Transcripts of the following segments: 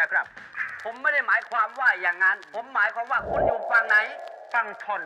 นะครับ ผมไม่ได้หมายความว่าอย่างนั้น ผมหมายความว่าคุณอยู่ฝั่งไหนฟังทน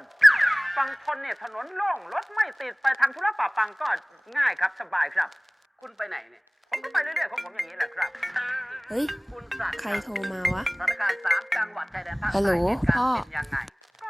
ฟังทนเนี่ยถนนโล่งรถไม่ติดไปทำธุระป่าปังก็ง่ายครับสบายครับ คุณไปไหนเนี่ย ผมก็ไปเรื่อยๆของผมอย่างนี้แหละครับ เฮ้ย คุณสัตว์ใครโทรมาวะ สถานการณ์สามจังหวัดชายแดนภาคฮัลโหลใต้เหตุการพ่อณ์เป็นยังไง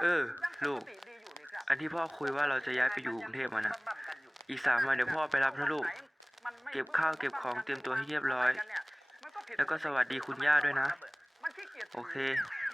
เออยังปลูกติดีอยู่นี่ครับอันที่พ่อคุยว่าเราจะย้ายไปอยู่กรุงเทพมานะบั้มๆกันอยู่อีกสามวันเดี๋ยวพ่อไปรับนะลูกมันไม่เก็บข้าวเก็บของเตรียมตัวให้เรียบร้อยมันผิด แล้วก็สวัสดีคุณย่าด้วยนะ มันขี้กียจโอเค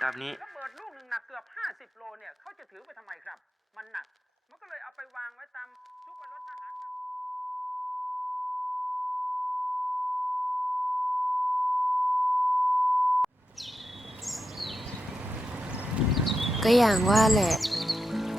ตามนี้ ระเบิดลูกหนึ่งหนักเกือบ 50 โลเนี่ยเขาจะถือไปทำไมครับ มันหนัก มันก็เลยเอาไปวางไว้ตามชุกบนรถทหาร ก็อย่างว่าแหละ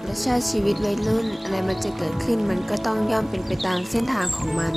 รสชาติชีวิตวัยรุ่นอะไรมันจะเกิดขึ้นมันก็ต้องย่อมเป็นไปตามเส้นทางของมัน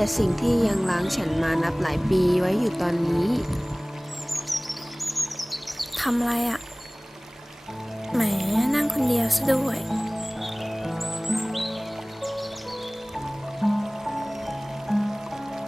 แต่สิ่งที่ยังล้างฉันมานับหลายปีไว้อยู่ตอนนี้ ทำอะไรอะ่ะ แหมนั่งคนเดียวซะด้วย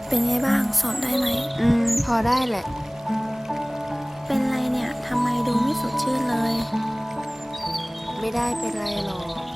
เป็นไงบ้างสอบได้ไหม อืม พอได้แหละ เป็นไรเนี่ยทำไมดูไม่สดชื่นเลย ไม่ได้เป็นไรหรอก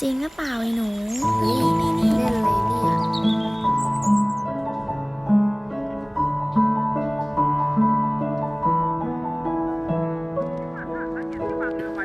จริงหรือเปล่าไอ้หนูเฮ้ยนี่นี่เล่นอะไรเนี่ย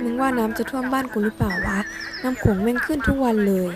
มึงว่าน้ำจะท่วมบ้านกูหรือเปล่าวะ น้ำโขงแม่งขึ้นทุกวันเลย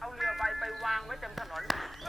เอาเรือใบไปวางไว้เต็มถนน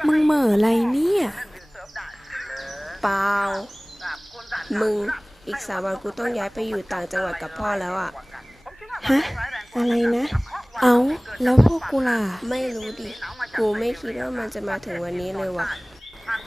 มึงเหม่ออะไรเนี่ย เปล่า มึง อีกสามวันกูต้องย้ายไปอยู่ต่างจังหวัดกับพ่อแล้วอะ ฮะ อะไรนะ เอาแล้วพวกกูล่ะ ไม่รู้ดิ กูไม่คิดว่ามันจะมาถึงวันนี้เลยว่ะ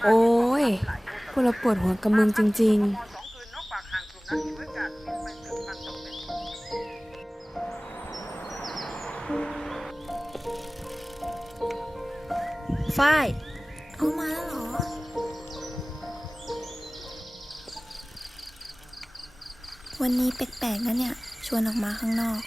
โอ้ยกูละปวดหัวกับมึงจริงสองคืนนกปากห่างกลุ่มนั้นมีไว้กัดบินไปเกือบพันตัวเป็นฝ้ายเอามาแล้วเหรอ วันนี้แปลกๆนะเนี่ย ชวนออกมาข้างนอก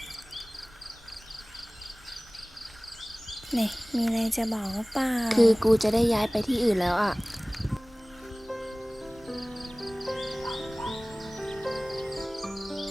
เนี่ยมีอะไรจะบอกว่าเปล่า คือกูจะได้ย้ายไปที่อื่นแล้วอะ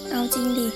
เอาจริงดิ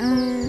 อืม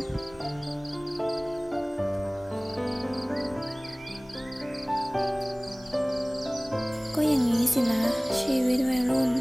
ก็อย่างนี้สินะ ชีวิตวัยรุ่น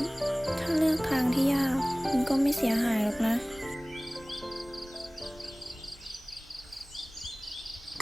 ถ้าเลือกทางที่ยาก มันก็ไม่เสียหายหรอกนะ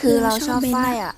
คือเราชอบฝ้ายอะ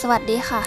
สวัสดีค่ะ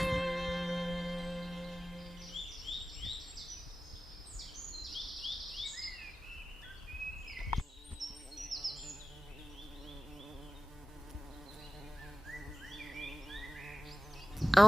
เอา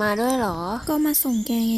มาด้วยเหรอ ก็มาส่งแกไง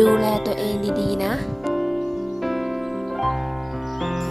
ดูแลตัวเองดีๆนะ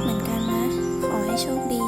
เหมือนกันนะ ขอให้โชคดี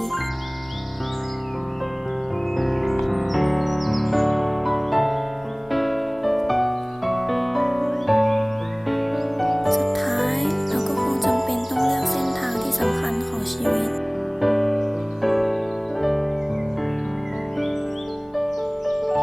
สุดท้ายเราก็คงจำเป็นต้องเลือกเส้นทางที่สำคัญของชีวิต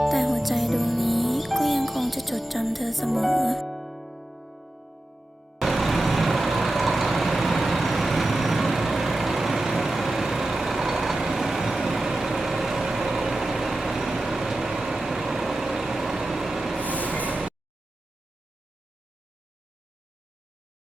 แต่หัวใจดวงนี้ก็ยังคงจะจดจำเธอเสมอ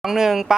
องหนึ่งไป